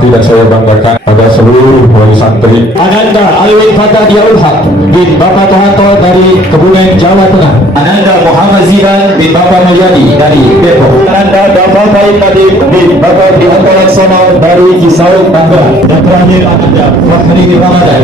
yang saya banggakan pada seluruh wali santri Ananda Alwi Fatah Diaul Haq bin Bapak Tohanto dari Kebumen Jawa Tengah. Ananda Muhammad Zidan bin Bapak Mulyadi dari Depok. Ananda Baik Nadim bin Bapak Prihanto Laksono dari Cisauk Tangerang dan terakhir Ananda Fahri Ramadan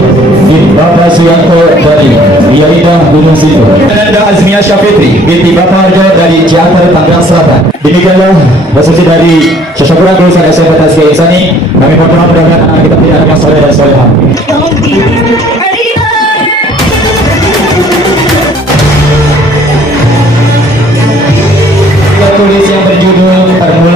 bin Bapak Suyanto dari Riyaindah Gunung Situ Ananda Azmia Syafitri binti Bapak Arjo dari Ciater Tangerang Selatan demikianlah resepsi dari Syasyakuran Lulusan SMP Taskia Insani kami mudah-mudahan anak kita tidak ada masalah dan solehah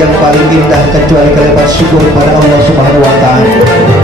yang paling indah kecuali kalimat syukur pada Allah Subhanahu wa taala.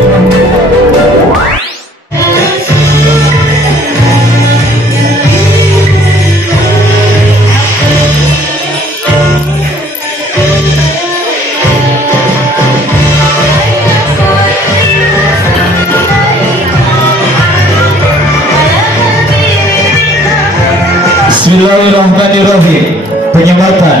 Bismillahirrahmanirrahim. Penyematan.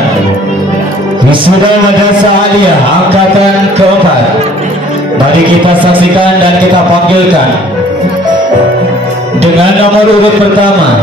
Wisuda Madrasah Aliyah Angkatan keempat. Mari kita saksikan dan kita panggilkan. Dengan nomor urut pertama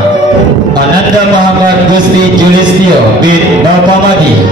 Ananda Muhammad Gusti Julistio bin Bapak Madi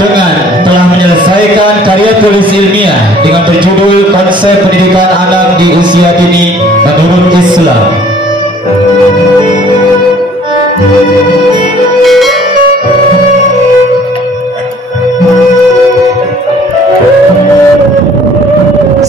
Dengan telah menyelesaikan karya tulis ilmiah Dengan berjudul Konsep Pendidikan Anak di Usia Dini Menurut Islam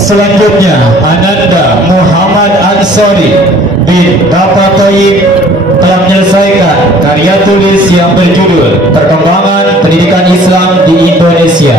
Selanjutnya Ananda Muhammad Ansori bin Bapak telah menyelesaikan karya tulis yang berjudul Perkembangan Pendidikan Islam di Indonesia.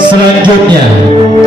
Selanjutnya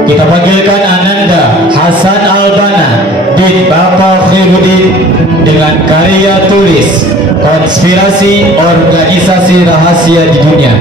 kita panggilkan Ananda Hasan Albana bin Bapak Khairuddin dengan karya tulis Konspirasi Organisasi Rahasia di Dunia.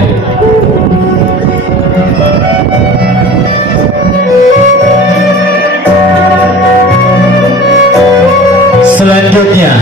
Selanjutnya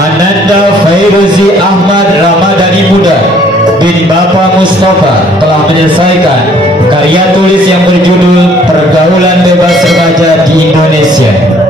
Ananda Fairuzi Ahmad Ramadhani Muda bin Bapak Mustafa telah menyelesaikan karya tulis yang berjudul Pergaulan Bebas Remaja di Indonesia.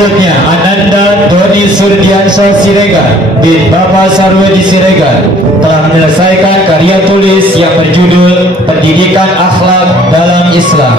Selanjutnya Ananda Doni Surdiansyah Siregar bin Bapak Sarwedi Siregar telah menyelesaikan karya tulis yang berjudul Pendidikan Akhlak dalam Islam.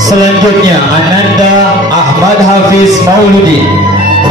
Selanjutnya Ananda Ahmad Hafiz Mauludi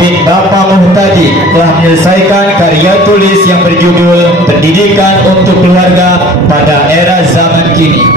bin Bapak Muhtadi telah menyelesaikan karya tulis yang berjudul Pendidikan untuk Keluarga pada Era Zaman Kini.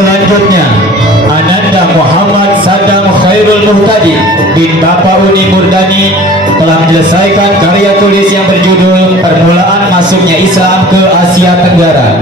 Selanjutnya Ananda Muhammad Saddam Khairul Muhtadi bin Bapak Uni Murdani telah menyelesaikan karya tulis yang berjudul Permulaan Masuknya Islam ke Asia Tenggara.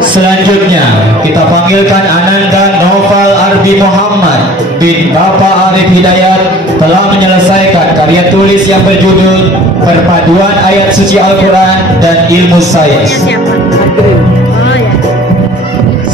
Selanjutnya kita panggilkan Ananda Noval Arbi Muhammad bin Bapak Arif Hidayat telah menyelesaikan karya tulis yang berjudul Perpaduan Ayat Suci Al-Quran dan Ilmu Sains.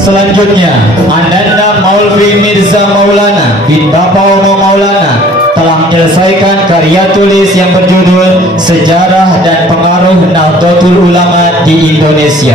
Selanjutnya, Ananda Maulvi Mirza Maulana bin Bapak Omo Maulana telah menyelesaikan karya tulis yang berjudul Sejarah dan Pengaruh Nahdlatul Ulama di Indonesia.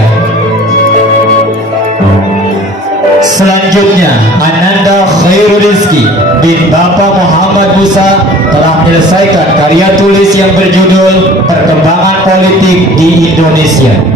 Selanjutnya, Ananda Khairul Rizki bin Bapak Muhammad Musa telah menyelesaikan karya tulis yang berjudul Perkembangan Politik di Indonesia.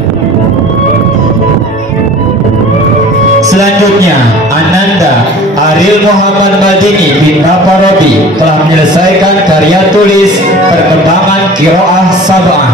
Selanjutnya, Ananda Ariel Muhammad Madini bin Bapak Robi telah menyelesaikan karya tulis Perkembangan Kiroah Sabah.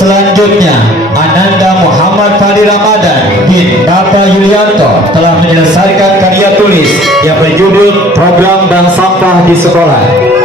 Selanjutnya, Ananda Muhammad Fadi Ramadan bin Bapak Yulianto telah menyelesaikan karya tulis yang berjudul Program Bank Sampah di Sekolah.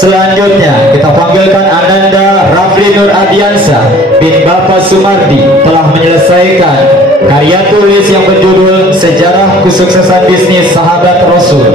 Selanjutnya kita panggilkan Ananda Rafli Nur Adiansa bin Bapak Sumardi telah menyelesaikan karya tulis yang berjudul sejarah kesuksesan bisnis sahabat Rasul.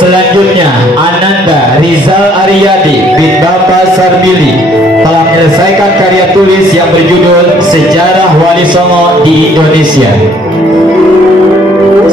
Selanjutnya, Ananda Rizal Aryadi bin Bapak Sarbili telah menyelesaikan karya tulis yang berjudul Sejarah Wali Songo di Indonesia.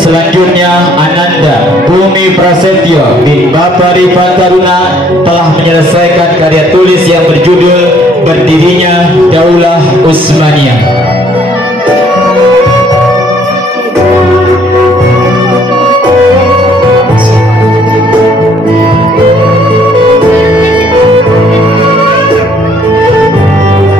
Selanjutnya, Ananda Bumi Prasetyo bin Bapak Rifat Taruna telah menyelesaikan karya tulis yang berjudul Berdirinya Daulah Utsmaniyah.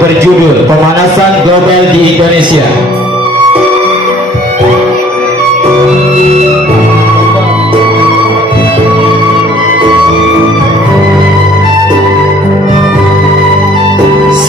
Berjudul Pemanasan Global di Indonesia.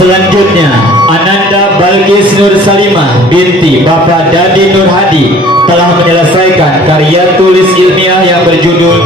Selanjutnya, Ananda Balkis Nur Salimah binti Bapak Dadi Nur Hadi telah menyelesaikan karya tulis ilmiah yang berjudul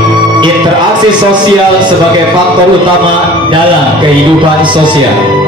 Interaksi Sosial sebagai Faktor Utama dalam Kehidupan Sosial.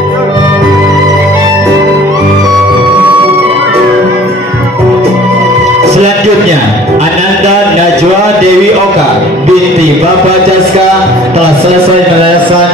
Selanjutnya, Ananda Najwa Dewi Oka binti Bapak Jaska telah selesai menyelesaikan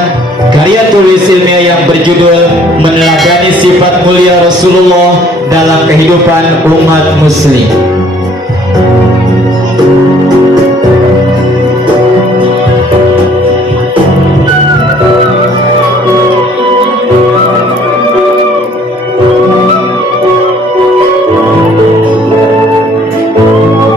karya tulis ilmiah yang berjudul Meneladani Sifat Mulia Rasulullah dalam Kehidupan Umat Muslim.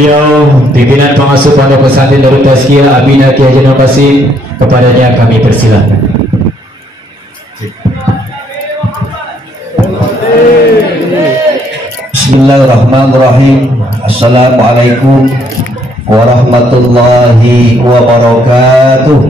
Beliau pimpinan pengasuh pondok pesantren Darut Tazkiyah Abina Ki Haji Nur Qasim kepadanya kami persilahkan Bismillahirrahmanirrahim. Assalamualaikum warahmatullahi wabarakatuh.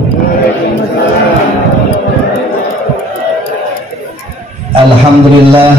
Alhamdulillah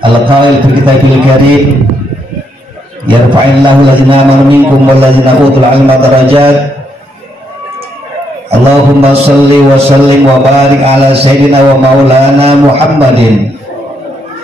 Al-Qail fi kitabil karim Yarfa'illahu lazina amanu minkum wal lazina utul ilma darajat. Allahumma salli wa sallim wa barik ala sayyidina wa maulana Muhammadin.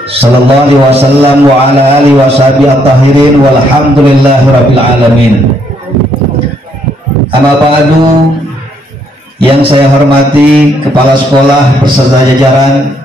Sallallahu alaihi wasallam wa ala alihi wa sahbihi at-tahirin walhamdulillahi rabbil alamin. Amma ba'du yang saya hormati kepala sekolah beserta jajaran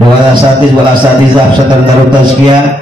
wal asatiz wal asatizah pesantren Darut Tazkiyah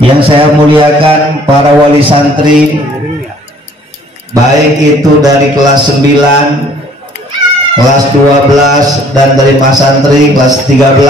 yang saya muliakan para wali santri baik itu dari kelas 9 kelas 12 dan dari mas santri kelas 13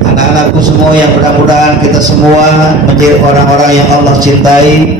anak-anakku semua yang mudah-mudahan kita semua menjadi orang-orang yang Allah cintai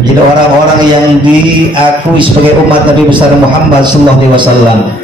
menjadi orang-orang yang diakui sebagai umat Nabi besar Muhammad wasallam.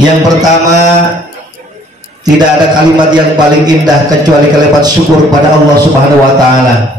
Yang pertama tidak ada kalimat yang paling indah kecuali kalimat syukur pada Allah Subhanahu wa taala.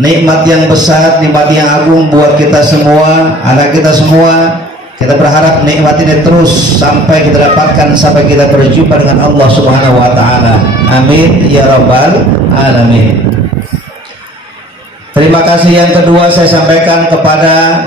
Nikmat yang besar, nikmat yang agung buat kita semua, anak kita semua. Kita berharap nikmat ini terus sampai kita dapatkan sampai kita berjumpa dengan Allah Subhanahu wa taala. Amin ya rabbal alamin. Terima kasih yang kedua saya sampaikan kepada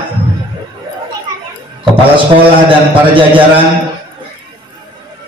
kepala sekolah dan para jajaran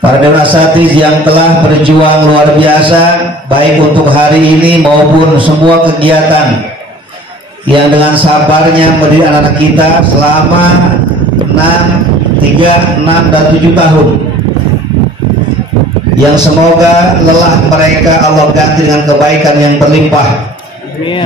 para asatiz yang telah berjuang luar biasa baik untuk hari ini maupun semua kegiatan yang dengan sabarnya mendidik anak-anak kita selama 6, 3, 6, dan 7 tahun yang semoga lelah mereka Allah ganti dengan kebaikan yang berlimpah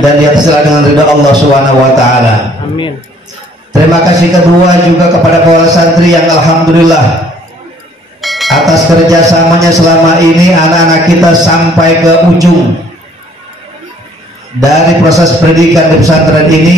dan di ataslah dengan ridha Allah Subhanahu wa taala. Amin. Terima kasih kedua juga kepada para santri yang alhamdulillah atas kerjasamanya selama ini anak-anak kita sampai ke ujung. Dari proses pendidikan di pesantren ini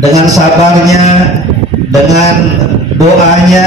dengan sabarnya dengan doanya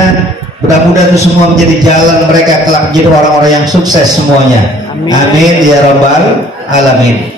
mudah-mudahan itu semua menjadi jalan mereka kelak menjadi orang-orang yang sukses semuanya. Amin. amin ya rabbal alamin.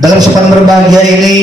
Dalam kesempatan berbahagia ini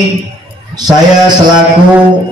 saya selaku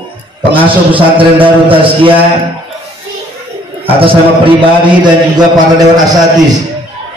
pengasuh pesantren Darut Tazkiyah atas nama pribadi dan juga para dewan asatis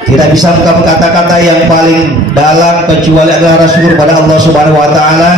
tidak bisa mengungkapkan kata-kata yang paling dalam kecuali adalah rasa syukur pada Allah Subhanahu wa taala.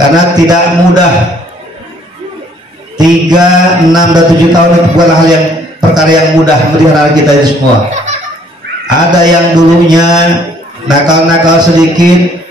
Karena tidak mudah. 3, 6 dan 7 tahun itu bukanlah hal yang perkara yang mudah melihara kita ini semua. Ada yang dulunya nakal-nakal sedikit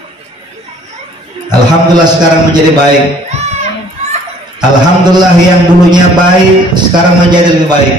Alhamdulillah sekarang menjadi baik. Alhamdulillah yang dulunya baik sekarang menjadi lebih baik.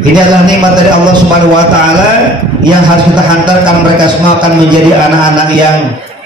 Ini adalah nikmat dari Allah Subhanahu wa taala yang harus kita hantarkan. Mereka semua akan menjadi anak-anak yang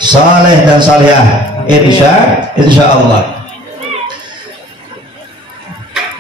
saleh dan salihah insya insya Allah.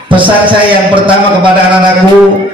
Pesan saya yang pertama kepada anak-anakku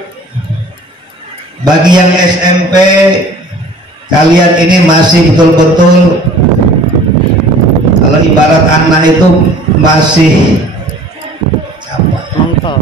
bagi yang SMP kalian ini masih betul-betul ibarat anak itu masih Mongkol.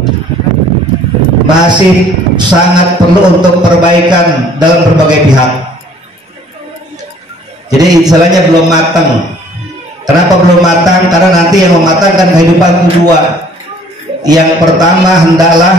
masih sangat perlu untuk perbaikan dalam berbagai pihak. Jadi istilahnya belum matang. Kenapa belum matang? Karena nanti yang mematangkan kehidupan kedua. Yang pertama hendaklah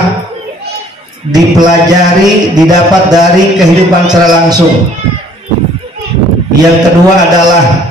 dipelajari didapat dari kehidupan secara langsung. Yang kedua adalah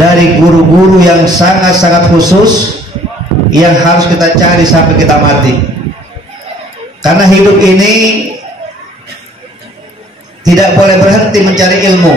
dari guru-guru yang sangat-sangat khusus yang harus kita cari sampai kita mati. Karena hidup ini tidak boleh berhenti mencari ilmu.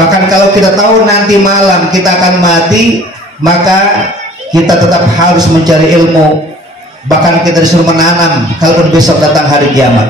Bahkan kalau kita tahu nanti malam kita akan mati maka kita tetap harus mencari ilmu. Bahkan kita disuruh menanam kalau besok datang hari kiamat.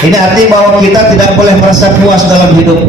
Ini arti bahwa kita tidak boleh merasa puas dalam hidup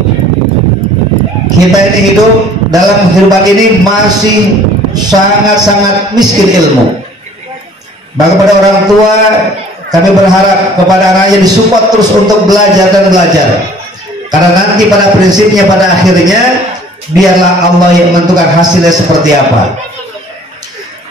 kita ini hidup dalam kehidupan ini masih sangat-sangat miskin ilmu Bahkan pada orang tua kami berharap kepada anaknya disupport terus untuk belajar dan belajar. Karena nanti pada prinsipnya pada akhirnya biarlah Allah yang menentukan hasilnya seperti apa.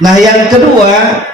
Nah yang kedua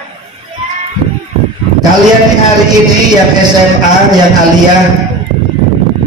kalian hari ini yang SMA, yang aliyah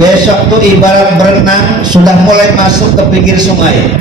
besok tuh ibarat berenang sudah mulai masuk ke pinggir sungai.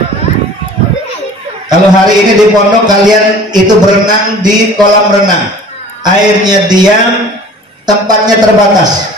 Kalau hari ini di pondok kalian itu berenang di kolam renang, airnya diam, tempatnya terbatas.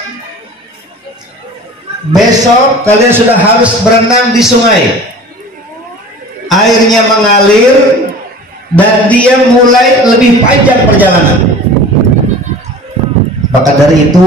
Besok kalian sudah harus berenang di sungai, airnya mengalir dan dia mulai lebih panjang perjalanan. Maka dari itu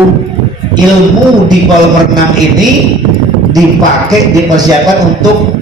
ilmu di kolam renang ini dipakai dipersiapkan untuk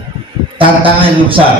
tantangan yang besar.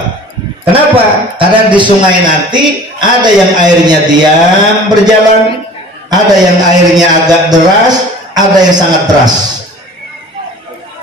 Kenapa? Karena di sungai nanti ada yang airnya diam berjalan, ada yang airnya agak deras, ada yang sangat deras.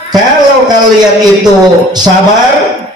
Kalau kalian itu sabar,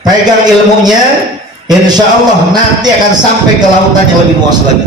pegang ilmunya, insya Allah nanti akan sampai ke lautan yang lebih luas lagi.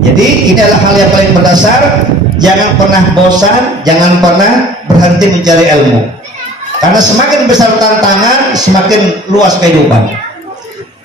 Jadi ini adalah hal yang paling berdasar. Jangan pernah bosan, jangan pernah berhenti mencari ilmu. Karena semakin besar tantangan, semakin luas kehidupan.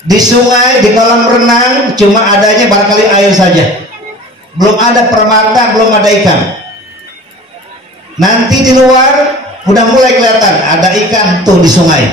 Di sungai, di kolam renang, cuma adanya barangkali air saja. Belum ada permata, belum ada ikan. Nanti di luar udah mulai kelihatan ada ikan tuh di sungai.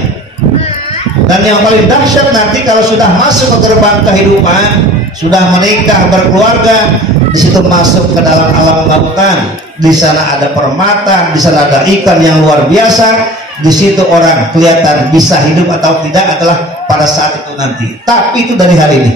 Dan yang paling dahsyat nanti kalau sudah masuk ke gerbang kehidupan, sudah menikah, berkeluarga, di situ masuk ke dalam alam lautan. Di sana ada permata, di sana ada ikan yang luar biasa. Di situ orang kelihatan bisa hidup atau tidak adalah pada saat itu nanti. Tapi itu dari hari ini.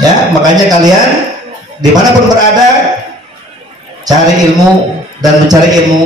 Ya, makanya kalian di mana pun berada, cari ilmu dan mencari ilmu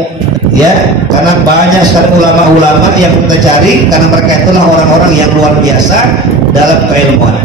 ya. Karena banyak sekali ulama-ulama yang kita cari karena mereka itulah orang-orang yang luar biasa dalam keilmuan.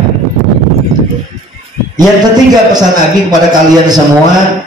Yang ketiga pesan Abi kepada kalian semua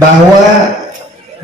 bahwa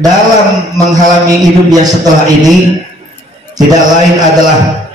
dalam menghalami hidup yang setelah ini tidak lain adalah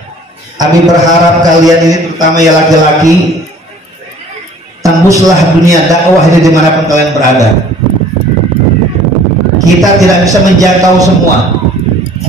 Abi berharap kalian ini terutama ya laki-laki tembuslah dunia dakwah ini di mana pun kalian berada kita tidak bisa menjangkau semua.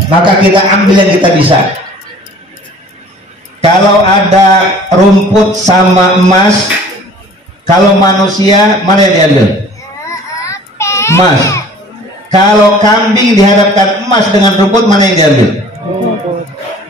Maka kita ambil yang kita bisa. Kalau ada rumput sama emas kalau manusia mana yang diambil? Emas. Kalau kambing dihadapkan emas dengan rumput mana yang diambil?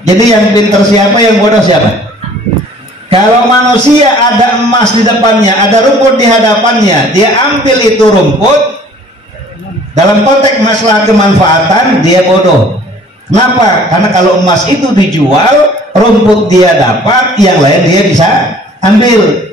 Jadi yang pintar siapa yang bodoh siapa? Kalau manusia ada emas di depannya ada rumput di hadapannya dia ambil itu rumput dalam konteks masalah kemanfaatan dia bodoh. Kenapa? karena kalau emas itu dijual rumput dia dapat yang lain dia bisa ambil.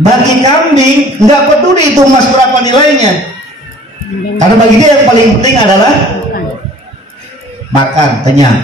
Bagi kambing nggak peduli itu emas berapa nilainya. Karena bagi dia yang paling penting adalah makan kenyang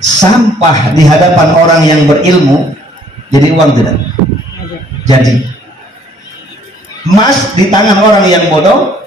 sampah di hadapan orang yang berilmu jadi uang tidak? Jadi emas di tangan orang yang bodoh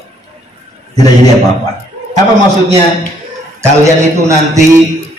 tidak jadi apa-apa. Apa maksudnya? Kalian itu nanti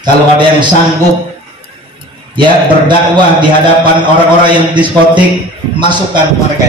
kalau ada yang sanggup ya berdakwah di hadapan orang-orang yang diskotik masukkan mereka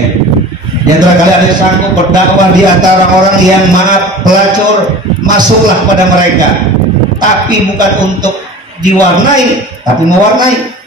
di antara kalian ada yang sanggup berdakwah di antara orang yang maaf pelacur masuklah pada mereka. Tapi bukan untuk diwarnai tapi mewarnai.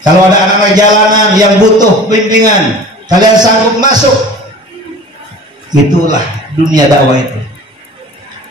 Kalau ada anak-anak jalanan yang butuh bimbingan kalian sanggup masuk. Itulah dunia dakwah itu.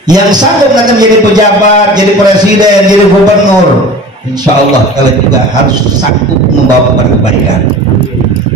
Yang sanggup nanti menjadi pejabat jadi presiden jadi gubernur insya Allah kalian juga harus sanggup membawa kepada kebaikan.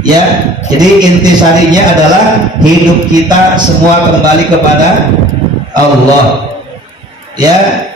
Ya jadi intisarinya adalah hidup kita semua kembali kepada Allah. Ya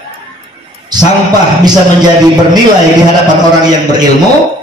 sampah bisa menjadi bernilai di hadapan orang yang berilmu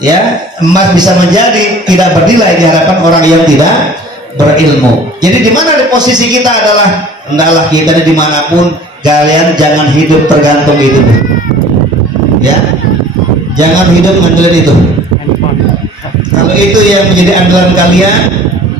ya emas bisa menjadi tidak bernilai di hadapan orang yang tidak berilmu. Jadi di mana di posisi kita adalah hendaklah kita di di mana pun kalian jangan hidup tergantung itu. Ya jangan hidup ngandelin itu. Kalau itu yang menjadi andalan kalian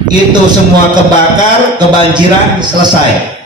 itu semua kebakar kebanjiran selesai.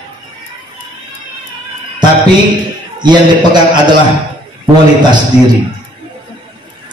Tapi yang dipegang adalah kualitas diri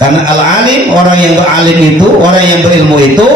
karena al-alim orang yang beralim itu orang yang berilmu itu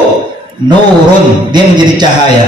nurun. Dia menjadi cahaya.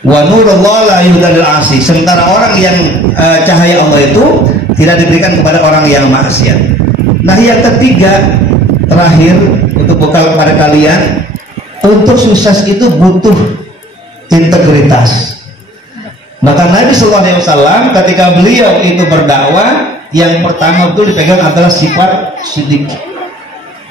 Wa sementara orang yang uh, cahaya Allah itu tidak diberikan kepada orang yang maksiat. Nah yang ketiga terakhir untuk bekal kepada kalian untuk sukses itu butuh integritas. Maka Nabi SAW ketika beliau itu berdakwah, yang pertama itu dipegang adalah sifat sidik.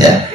Ya.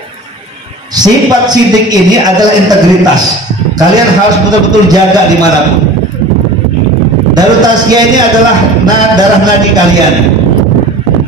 Sifat sidik ini adalah integritas. Kalian harus betul-betul jaga di mana pun. Darut tasya ini adalah darah nadi kalian.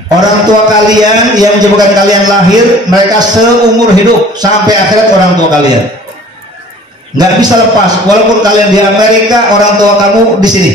Orang tua kalian yang menyebabkan kalian lahir, mereka seumur hidup sampai akhirat orang tua kalian nggak bisa lepas walaupun kalian di Amerika orang tua kamu di sini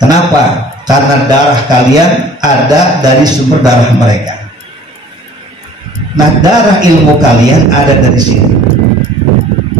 kenapa? Karena darah kalian ada dari sumber darah mereka. Nah darah ilmu kalian ada dari sini.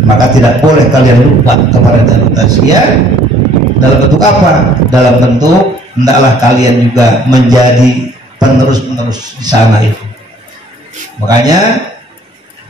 Maka tidak boleh kalian lupa kepada darah tasya dalam bentuk apa? Dalam bentuk hendaklah kalian juga menjadi penerus-penerus di sana itu. Makanya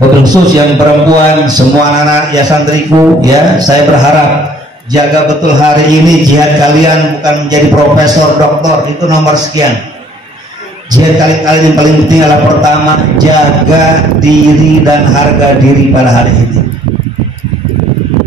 khusus yang perempuan semua anak-anak ya santriku ya saya berharap jaga betul hari ini jihad kalian bukan menjadi profesor doktor itu nomor sekian. Jihad kalian kalian yang paling penting adalah pertama jaga diri dan harga diri pada hari ini.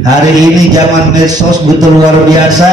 Hari ini zaman medsos betul luar biasa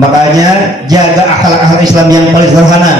makanya jaga akhlak-akhlak Islam yang paling sederhana.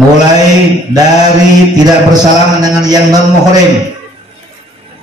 Mulai dari tidak bersalaman dengan yang non-muhrim.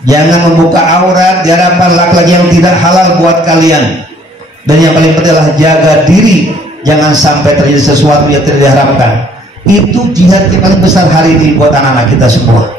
Jangan membuka aurat di hadapan laki-laki yang tidak halal buat kalian dan yang paling penting adalah jaga diri. Jangan sampai terjadi sesuatu yang tidak diharapkan. Itu jihad yang paling besar hari ini buat anak-anak kita semua.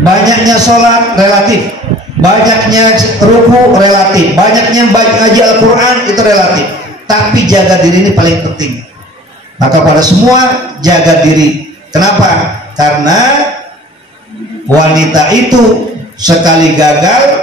Banyaknya sholat relatif. Banyaknya ruku relatif. Banyaknya ngaji Al-Quran itu relatif. Tapi jaga diri ini paling penting. Maka pada semua jaga diri. Kenapa? karena wanita itu sekali gagal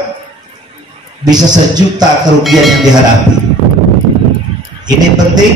bisa sejuta kerugian yang dihadapi. Ini penting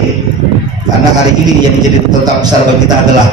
karena hari ini yang menjadi tetap besar bagi kita adalah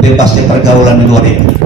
bebasnya pergaulan di luar itu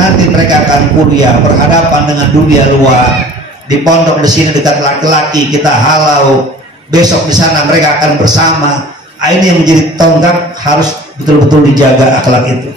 nanti mereka akan kuliah berhadapan dengan dunia luar. Di pondok di sini dekat laki-laki kita halau. Besok di sana mereka akan bersama. Ah, ini yang menjadi tonggak harus betul-betul dijaga akhlak itu.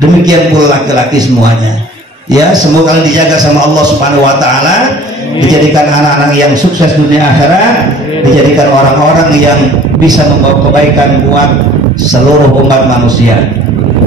Demikian pula laki-laki semuanya. Ya semoga dijaga sama Allah subhanahu wa ta'ala dijadikan anak-anak yang sukses dunia akhirat. Dijadikan orang-orang yang bisa membawa kebaikan buat seluruh umat manusia.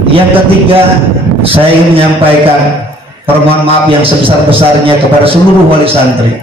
Yang ketiga saya ingin menyampaikan permohon maaf yang sebesar-besarnya kepada seluruh wali santri.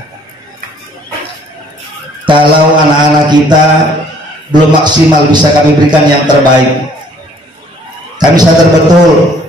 Kalau anak-anak kita belum maksimal bisa kami berikan yang terbaik. Kami sadar betul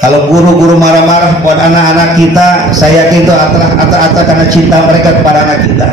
kalau guru-guru marah-marah buat anak-anak kita saya yakin itu ata-ata karena cinta mereka kepada anak kita.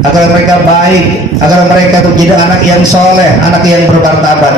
Agar mereka baik agar mereka itu jadi anak yang soleh anak yang bermartabat.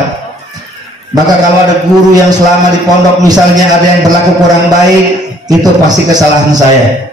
Maka kalau ada guru yang selama di pondok misalnya ada yang berlaku kurang baik itu pasti kesalahan saya.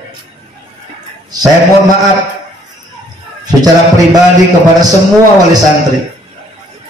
Saya mohon maaf secara pribadi kepada semua wali santri.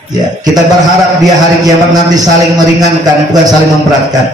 Ya, kita berharap dia hari kiamat nanti saling meringankan, bukan saling memberatkan.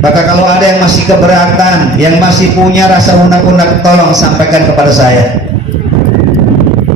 Maka kalau ada yang masih keberatan, yang masih punya rasa unak-unak, tolong sampaikan kepada saya.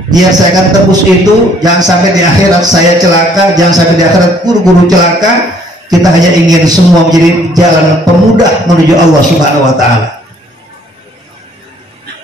Dia saya akan tebus itu, jangan sampai di akhirat saya celaka, jangan sampai di akhirat guru-guru celaka. Kita hanya ingin semua menjadi jalan pemudah menuju Allah Subhanahu wa taala.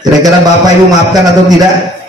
Kira-kira Bapak Ibu maafkan atau tidak?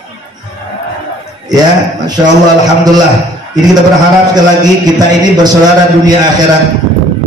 Ya, Masya Allah, Alhamdulillah. Ini kita berharap sekali lagi kita ini bersaudara dunia akhirat.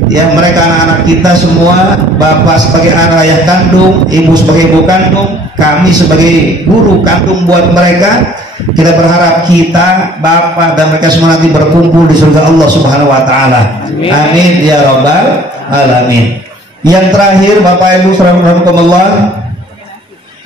Ya, mereka anak-anak kita semua, Bapak sebagai anak ayah kandung, Ibu sebagai ibu kandung, kami sebagai guru kandung buat mereka. Kita berharap kita, Bapak dan mereka semua nanti berkumpul di surga Allah Subhanahu wa taala. Amin ya rabbal alamin. Yang terakhir Bapak Ibu Allah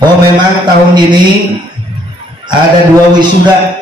Oh memang tahun ini ada dua wisuda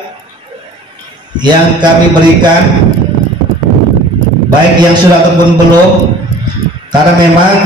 yang kami berikan baik yang sudah ataupun belum karena memang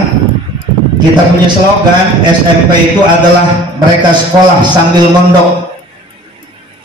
kita punya slogan SMP itu adalah mereka sekolah sambil mondok.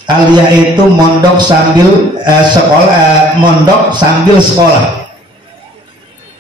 Alia itu mondok sambil uh, sekolah uh, mondok sambil sekolah.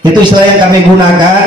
Itu istilah yang kami gunakan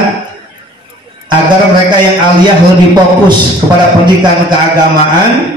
agar mereka yang aliyah lebih fokus kepada pendidikan keagamaan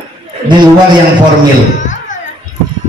di luar yang formil.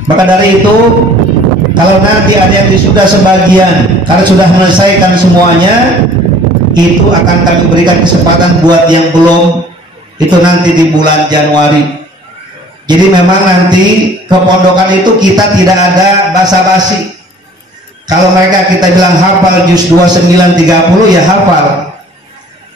Maka dari itu kalau nanti ada yang sudah sebagian karena sudah menyelesaikan semuanya itu akan kami berikan kesempatan buat yang belum itu nanti di bulan Januari. Jadi memang nanti kepondokan itu kita tidak ada basa-basi. Kalau mereka kita bilang hafal juz 2930 ya hafal.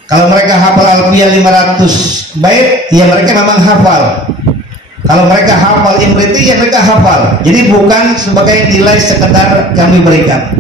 Kalau mereka hafal Alfiah 500 bait, ya mereka memang hafal. Kalau mereka hafal Imriti, ya mereka hafal. Jadi bukan sebagai nilai sekedar kami berikan.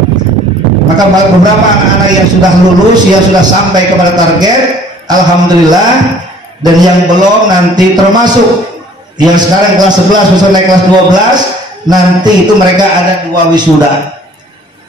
Maka beberapa anak-anak yang sudah lulus, yang sudah sampai kepada target, Alhamdulillah. Dan yang belum nanti termasuk yang sekarang kelas 11 misalnya naik kelas 12 nanti itu mereka ada dua wisuda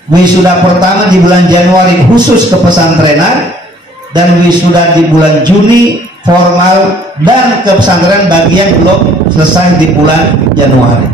wisuda pertama di bulan Januari khusus ke pesantrenan dan wisuda di bulan Juni formal dan ke pesantren bagi yang belum selesai di bulan Januari.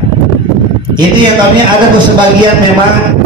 Ini yang kami ada sebagian memang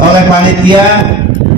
oleh panitia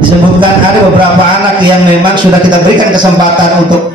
disebutkan ada beberapa anak yang memang sudah kita berikan kesempatan untuk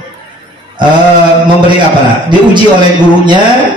uh, memberi apa nah, diuji oleh gurunya.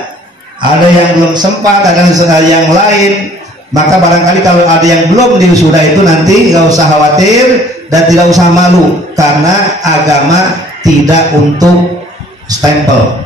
Ada yang belum sempat ada yang lain. Maka barangkali kalau ada yang belum di wisuda itu nanti nggak usah khawatir dan tidak usah malu karena agama tidak untuk stempel.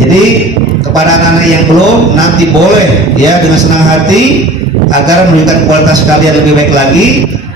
Jadi kepada anak-anak yang belum nanti boleh ya dengan senang hati agar menunjukkan kualitas kalian lebih baik lagi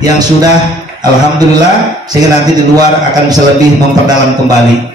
yang sudah Alhamdulillah sehingga nanti di luar akan bisa lebih memperdalam kembali.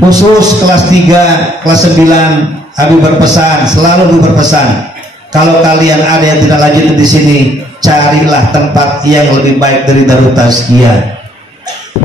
Khusus kelas 3 kelas 9 Habib berpesan selalu berpesan kalau kalian ada yang tidak lanjut di sini carilah tempat yang lebih baik dari Darut Tazkiyah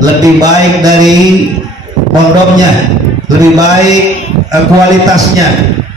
lebih baik dari pondoknya. Lebih baik uh, kualitasnya.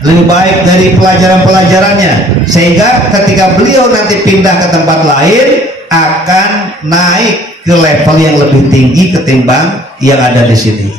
Lebih baik dari pelajaran-pelajarannya. Sehingga ketika beliau nanti pindah ke tempat lain akan naik ke level yang lebih tinggi ketimbang yang ada di sini.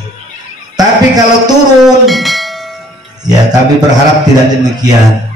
Tapi kalau turun ya kami berharap tidak demikian.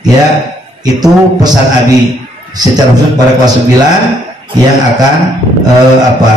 Ya itu pesan Abi secara khusus pada kelas 9 yang akan uh, apa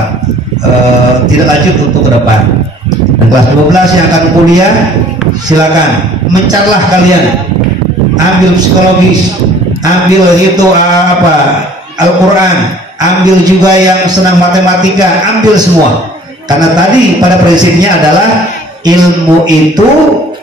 uh, tidak lanjut untuk ke depan. Dan kelas 12 yang akan kuliah silakan mencarlah kalian. Ambil psikologis ambil itu apa Al-Quran ambil juga yang senang matematika ambil semua. Karena tadi pada prinsipnya adalah ilmu itu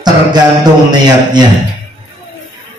tergantung niatnya.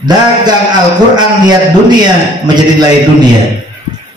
Dagang Al-Quran niat dunia menjadi nilai dunia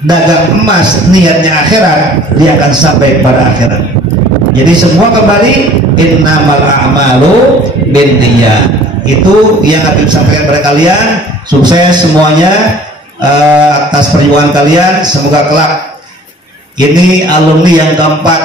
dagang emas niatnya akhirat dia akan sampai pada akhirat. Jadi semua kembali innamal a'malu binniya itu yang akan sampaikan kepada kalian. Sukses semuanya uh, atas perjuangan kalian. Semoga kelak ini alumni yang keempat.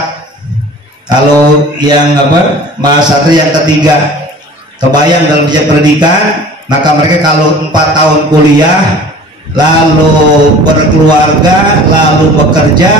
Kalau yang apa mahasiswa yang ketiga kebayang dalam bidang pendidikan maka mereka kalau empat tahun kuliah lalu berkeluarga lalu bekerja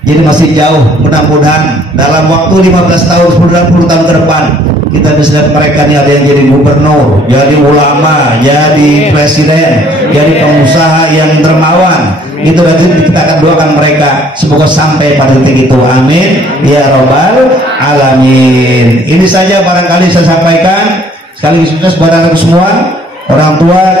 jadi masih jauh. Mudah-mudahan dalam waktu 15 tahun 10 tahun ke depan kita bisa lihat mereka nih ada yang jadi gubernur jadi ulama jadi presiden jadi pengusaha yang dermawan. Itu nanti kita akan doakan mereka. Semoga sampai pada titik itu. Amin. Ya robbal alamin. Ini saja barangkali saya sampaikan. Sekali sukses buat anak semua Orang tua,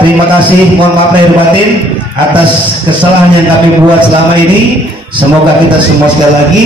terima kasih. Mohon maaf lahir batin atas kesalahan yang kami buat selama ini. Semoga kita semua sekali lagi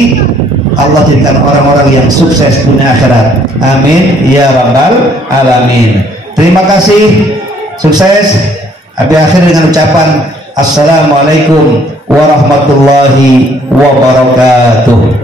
Allah jadikan orang-orang yang sukses punya akhirat. Amin. Ya Rabbal Alamin. Terima kasih. Sukses. Habis akhir dengan ucapan Assalamualaikum warahmatullahi wabarakatuh.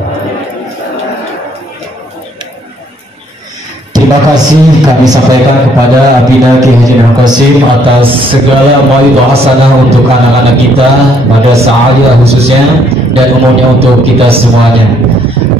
Terima kasih kami sampaikan kepada Abina Ki Haji Qasim atas segala mauidhah hasanah untuk anak-anak kita pada Sa'aliyah khususnya dan umumnya untuk kita semuanya.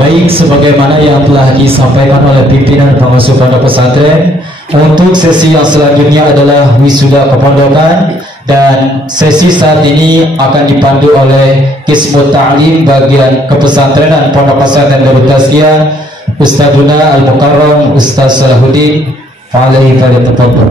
Baik sebagaimana yang telah disampaikan oleh pimpinan pengasuh pondok pesantren untuk sesi yang selanjutnya adalah wisuda kepondokan dan sesi saat ini akan dipandu oleh Kismut Ta'lim bagian kepesantrenan pondok pesantren Darut Tazkiyah Ustazuna Al-Mukarram Ustaz Salahuddin Alaihi falyatafaddal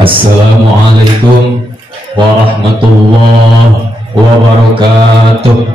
Assalamualaikum warahmatullahi wabarakatuh.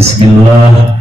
Bismillah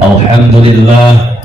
Alhamdulillah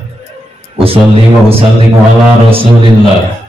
Usalli wa usallimu ala rasulillah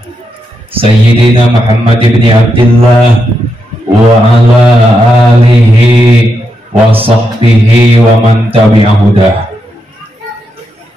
Sayyidina Muhammad ibn Abdullah Wa ala alihi wa sahbihi wa man tabi'a hudah.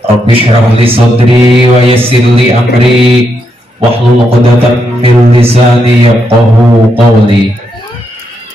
Rabbi shrah li sadri wa yassir amri. Wahlul 'uqdatam min lisani yafqahu qawli.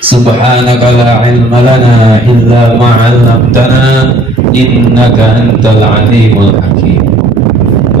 Subhanaka la ilma lana illa ma 'allamtana innaka antal alimul hakim.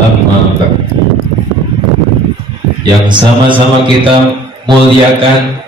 Amma ba'd. Yang sama-sama kita muliakan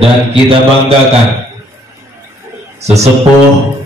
dan kita banggakan sesepuh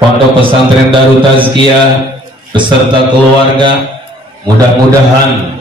Pondok Pesantren Darut Tazkiyah beserta keluarga mudah-mudahan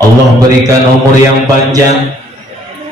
Allah berikan umur yang panjang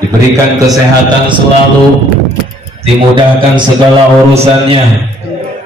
diberikan kesehatan selalu dimudahkan segala urusannya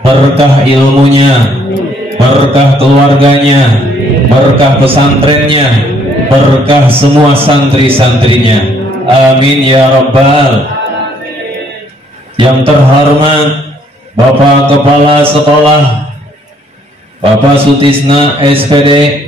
berkah ilmunya berkah keluarganya berkah pesantrennya berkah semua santri-santrinya. Amin ya rabbal yang terhormat Bapak Kepala Sekolah Bapak Sutisna SPD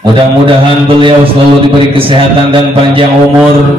mudah-mudahan beliau selalu diberi kesehatan dan panjang umur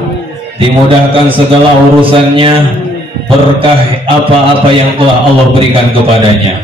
dimudahkan segala urusannya berkah apa-apa yang telah Allah berikan kepadanya.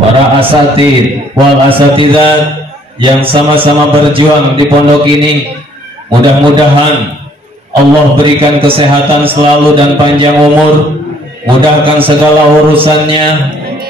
Para asatid wal asatidat yang sama-sama berjuang di pondok ini mudah-mudahan Allah berikan kesehatan selalu dan panjang umur. Mudahkan segala urusannya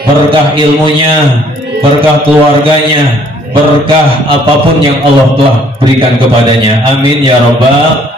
berkah ilmunya berkah keluarganya berkah apa pun yang Allah telah berikan kepadanya. Amin ya rabbal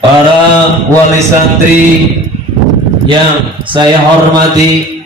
para wali santri yang saya hormati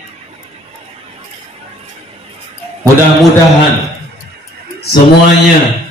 mudah-mudahan semuanya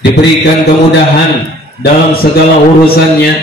diberikan kemudahan dalam segala urusannya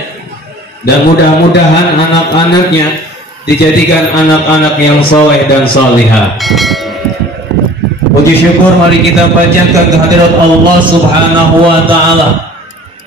dan mudah-mudahan anak-anaknya dijadikan anak-anak yang soleh dan salihah. Puji syukur mari kita panjatkan kehadirat Allah Subhanahu wa taala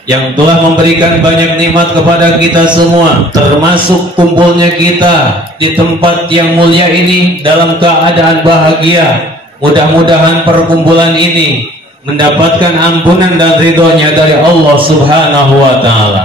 yang telah memberikan banyak nikmat kepada kita semua termasuk kumpulnya kita di tempat yang mulia ini dalam keadaan bahagia mudah-mudahan perkumpulan ini mendapatkan ampunan dan ridhonya dari Allah subhanahu wa ta'ala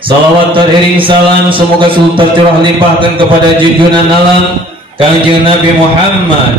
Salawat teriring salam semoga sultan curah limpahkan kepada junjungan alam Kanjeng Nabi Muhammad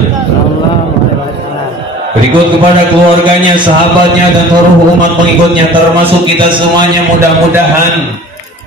Berikut kepada keluarganya, sahabatnya dan seluruh umat pengikutnya termasuk kita semuanya mudah-mudahan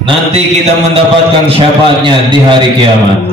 nanti kita mendapatkan syafaatnya di hari kiamat.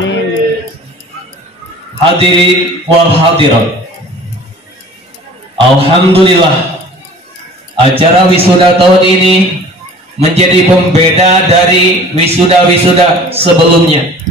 Hadirin wal hadirat. Alhamdulillah acara wisuda tahun ini menjadi pembeda dari wisuda-wisuda sebelumnya.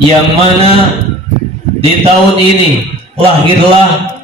Yang mana di tahun ini lahirlah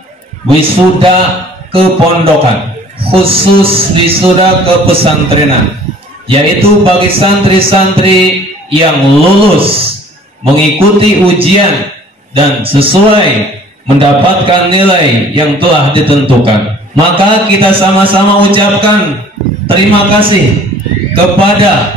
wisuda kepondokan khusus wisuda kepesantrenan yaitu bagi santri-santri yang lulus mengikuti ujian dan sesuai mendapatkan nilai yang telah ditentukan. Maka kita sama-sama ucapkan terima kasih kepada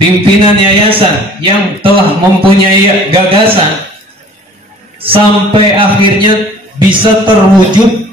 pimpinan yayasan yang telah mempunyai gagasan sampai akhirnya bisa terwujud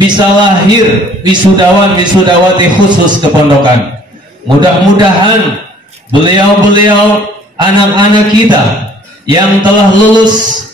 bisa lahir wisudawan wisudawati khusus kepondokan. Mudah-mudahan beliau-beliau anak-anak kita yang telah lulus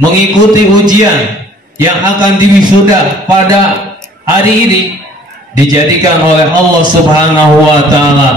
mengikuti ujian yang akan diwisuda pada hari ini dijadikan oleh Allah subhanahu wa ta'ala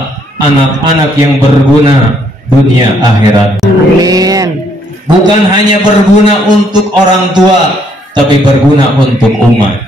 anak-anak yang berguna dunia akhirat bukan hanya berguna untuk orang tua tapi berguna untuk umat.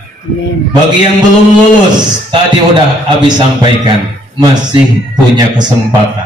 Bagi yang belum lulus, tadi udah habis sampaikan, masih punya kesempatan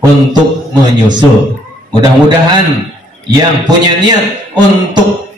untuk menyusul. Mudah-mudahan yang punya niat untuk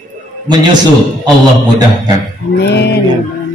menyusul Allah mudahkan.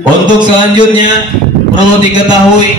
Untuk selanjutnya perlu diketahui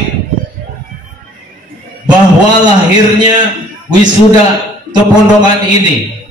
bahwa lahirnya wisuda kepondokan ini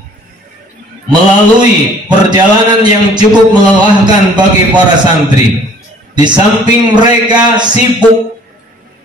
melalui perjalanan yang cukup melelahkan bagi para santri. Di samping mereka sibuk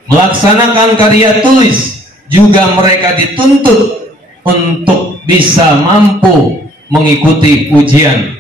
melaksanakan karya tulis, juga mereka dituntut untuk bisa mampu mengikuti ujian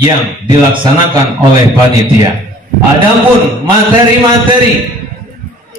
yang dilaksanakan oleh panitia. Adapun materi-materi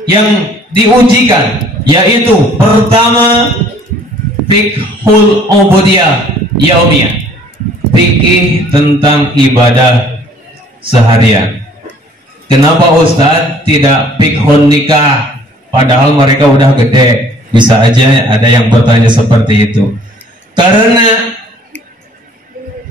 yang diujikan yaitu pertama fikhul ubudiyah yaumiyah. Fikih tentang ibadah seharian. Kenapa Ustadz tidak fikhun nikah? Padahal mereka udah gede. Bisa aja ada yang bertanya seperti itu. Karena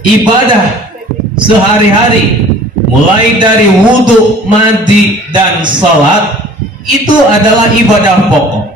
ibadah sehari-hari mulai dari wudhu, mandi, dan salat itu adalah ibadah pokok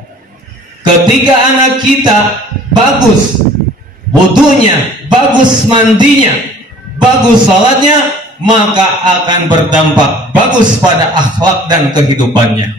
ketika anak kita bagus wudhunya, bagus mandinya, bagus salatnya, maka akan berdampak bagus pada akhlak dan kehidupannya.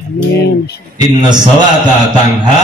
Inna salata tanha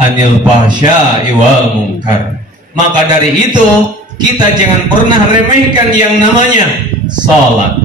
anil fahsya wal munkar. Maka dari itu kita jangan pernah remehkan yang namanya salat.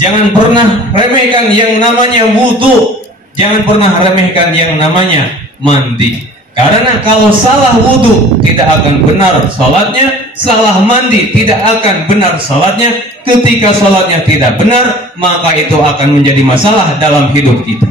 Jangan pernah remehkan yang namanya wudhu. Jangan pernah remehkan yang namanya mandi. Karena kalau salah wudhu tidak akan benar sholatnya, salah mandi tidak akan benar sholatnya. Ketika sholatnya tidak benar, maka itu akan menjadi masalah dalam hidup kita.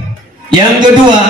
Yang kedua,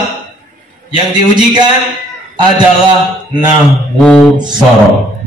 yang diujikan adalah nahu soro.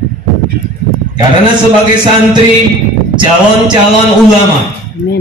Karena sebagai santri, calon-calon ulama,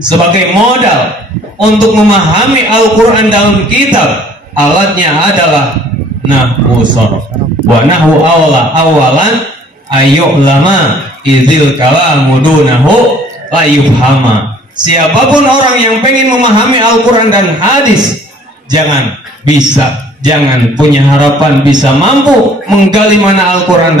sebagai modal untuk memahami Al-Quran dalam kitab, alatnya adalah nahwu sorof wa nahwu awla awalan ayu lama izil kalamu dunahu layufhama siapa pun orang yang pengen memahami Al-Quran dan hadis jangan bisa jangan punya harapan bisa mampu menggali mana Al-Quran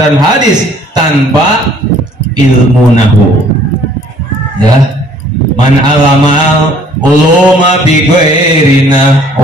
dan hadis tanpa ilmu nahu ya. Man alamal uluma bi ghairina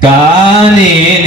kaninin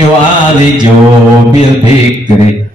yu'aliju bil fikri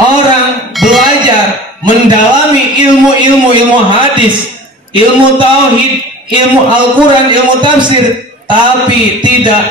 orang belajar mendalami ilmu-ilmu ilmu hadis ilmu tauhid ilmu Al-Quran, ilmu tafsir, tapi tidak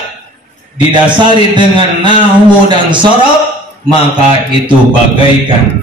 didasari dengan nahwu dan sorok, maka itu bagaikan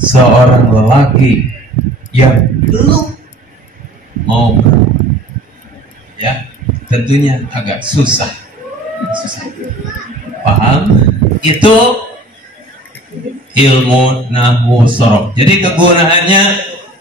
seorang lelaki yang belum mau ya tentunya agak susah. Susah. Paham? Itu ilmu nahwu sorok jadi kegunaannya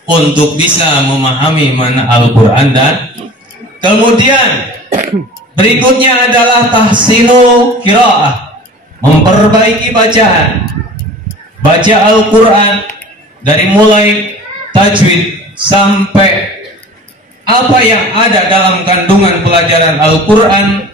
untuk bisa memahami mana Al-Quran dan kemudian berikutnya adalah tahsinu kiraah memperbaiki bacaan baca Al-Quran dari mulai tajwid sampai apa yang ada dalam kandungan pelajaran Al-Quran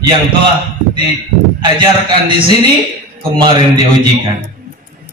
yang telah diajarkan di sini kemarin diujikan.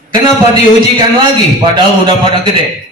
Kenapa diujikan lagi? Padahal udah pada gede.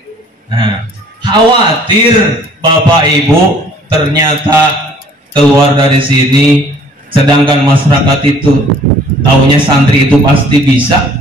Nah, khawatir Bapak Ibu ternyata keluar dari sini, sedangkan masyarakat itu taunya santri itu pasti bisa,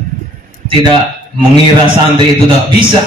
tidak mengira santri itu tidak bisa,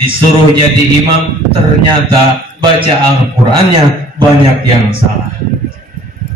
disuruh jadi imam ternyata baca Al-Qur'annya banyak yang salah.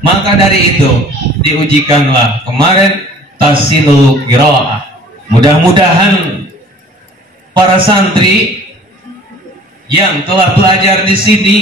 Maka dari itu diujikanlah kemarin tasilul qiraah. Mudah-mudahan para santri yang telah belajar di sini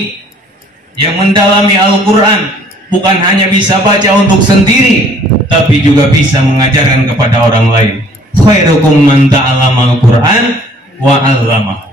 yang mendalami Al-Qur'an bukan hanya bisa baca untuk sendiri tapi juga bisa mengajarkan kepada orang lain khairukum man ta'allama Al-Qur'an wa 'allamahu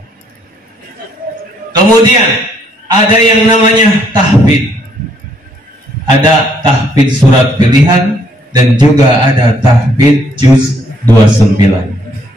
Kemudian ada yang namanya tahfid. Ada tahfid surat pilihan dan juga ada tahfid juz 29.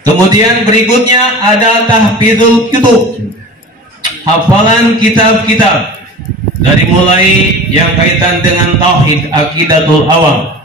Kemudian berikutnya ada tahfidul kutub. Hafalan kitab-kitab dari mulai yang kaitan dengan tauhid akidatul awam.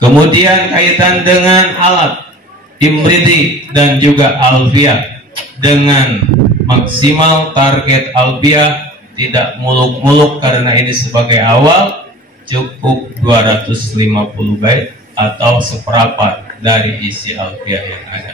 Kemudian kaitan dengan alat imridi dan juga alfiah dengan maksimal target albiah tidak muluk-muluk karena ini sebagai awal cukup 250 bait atau seperempat dari isi albiah yang ada.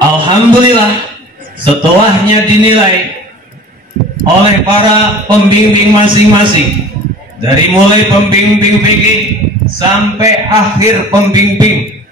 Alhamdulillah setelahnya dinilai oleh para pembimbing masing-masing dari mulai pembimbing fikih sampai akhir pembimbing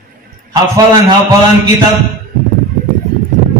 hafalan-hafalan kitab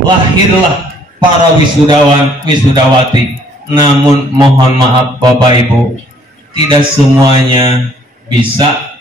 lahirlah para wisudawan, wisudawati. Namun mohon maaf Bapak Ibu, tidak semuanya bisa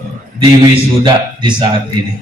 eh, diwisuda di saat ini.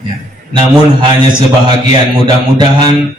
Ya. Namun hanya sebahagian mudah-mudahan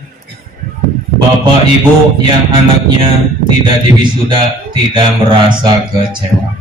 Bapak Ibu yang anaknya tidak diwisuda tidak merasa kecewa.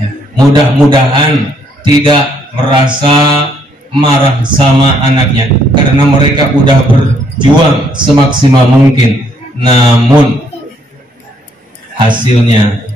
Ya. Mudah-mudahan tidak merasa marah sama anaknya karena mereka udah berjuang semaksimal mungkin namun hasilnya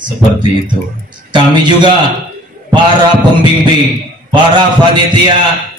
seperti itu kami juga para pembimbing para panitia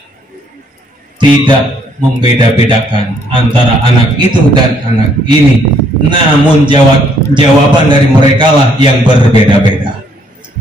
tidak membeda-bedakan antara anak itu dan anak ini. Namun jawab jawaban dari mereka lah yang berbeda-beda.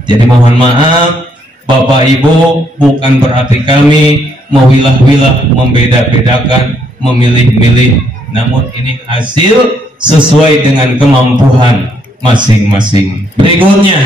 Jadi mohon maaf Bapak Ibu bukan berarti kami mewilah-wilah membeda-bedakan memilih-milih. Namun ini hasil sesuai dengan kemampuan masing-masing. Berikutnya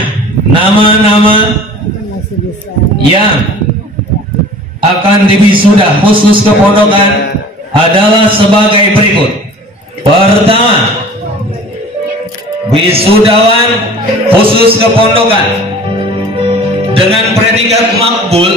nama-nama yang akan diwisuda khusus kepondokan adalah sebagai berikut. Pertama wisudawan khusus kepondokan dengan predikat makbul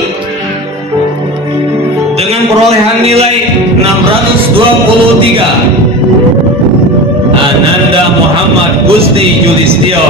dengan perolehan nilai 623 Ananda Muhammad Gusti Yudhistio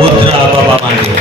Putra Bapak Mandi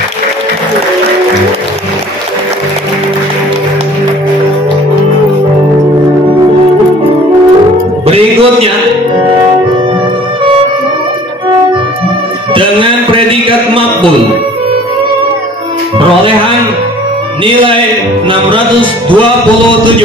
627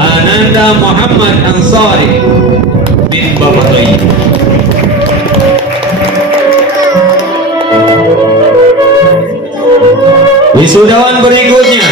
Ananda Muhammad Ansari. Bin Bapak Wisudawan berikutnya.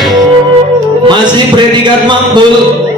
Masih predikat makbul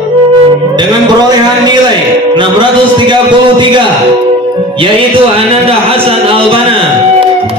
dengan perolehan nilai 633 yaitu Ananda Hasan Albana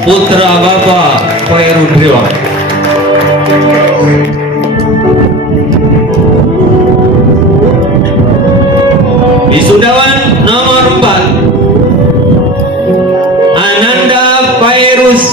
putra Bapak Khairudriwa Wisudawan nomor 4 Ananda Fairus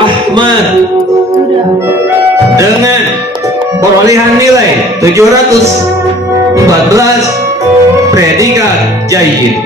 Ahmad. Dengan perolehan nilai 714 predikat jayyid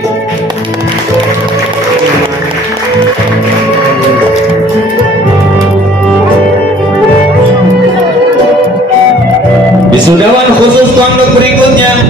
Wisudawan khusus pondok berikutnya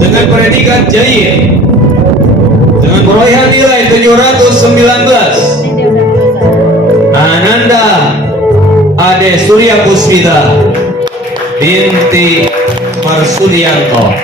dengan predikat jayyid dengan perolehan nilai 719 Ananda Ade Surya Puspita binti Marsulianto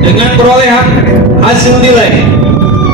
dengan perolehan hasil nilai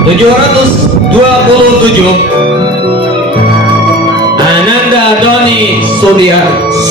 727 Ananda Doni Surya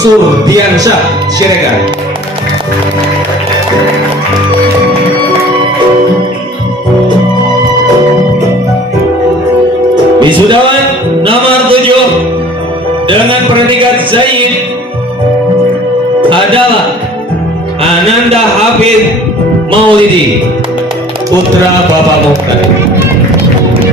Surdiansyah Siregar Wisudawan putra Bapak Mukhtar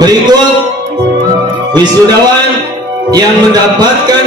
Berikut wisudawan yang mendapatkan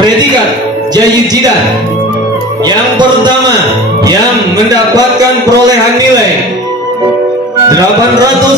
predikat Jayyid Jidan. Yang pertama yang mendapatkan perolehan nilai 810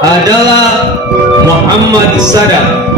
adalah Muhammad Sadam.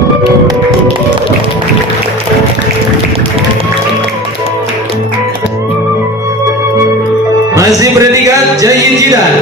Jayyid Jidan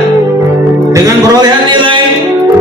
dengan perolehan nilai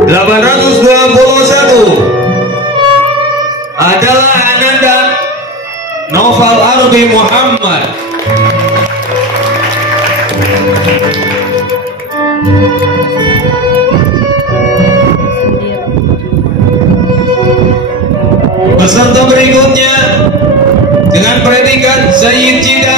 821 adalah Ananda Noval Arbi Muhammad. Peserta berikutnya dengan predikat Zaid Jidan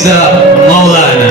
Maulana.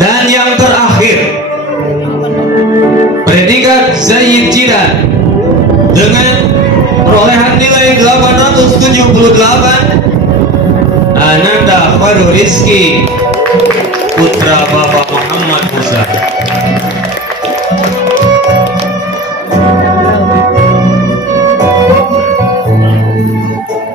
Dan yang terakhir predikat Zaid Jidan. Dengan perolehan nilai 878 Ananda Faru Rizki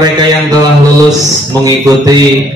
mereka-mereka yang telah lulus mengikuti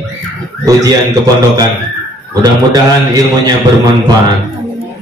ujian kepondokan. Mudah-mudahan ilmunya bermanfaat.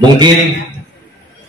Mungkin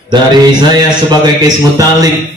dari saya sebagai kismu talib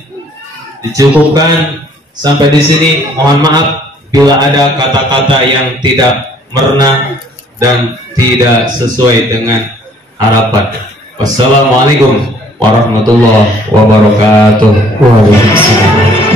dicukupkan sampai di sini. Mohon maaf bila ada kata-kata yang tidak merna dan tidak sesuai dengan harapan. Wassalamualaikum warahmatullahi wabarakatuh. Waalaikumsalam.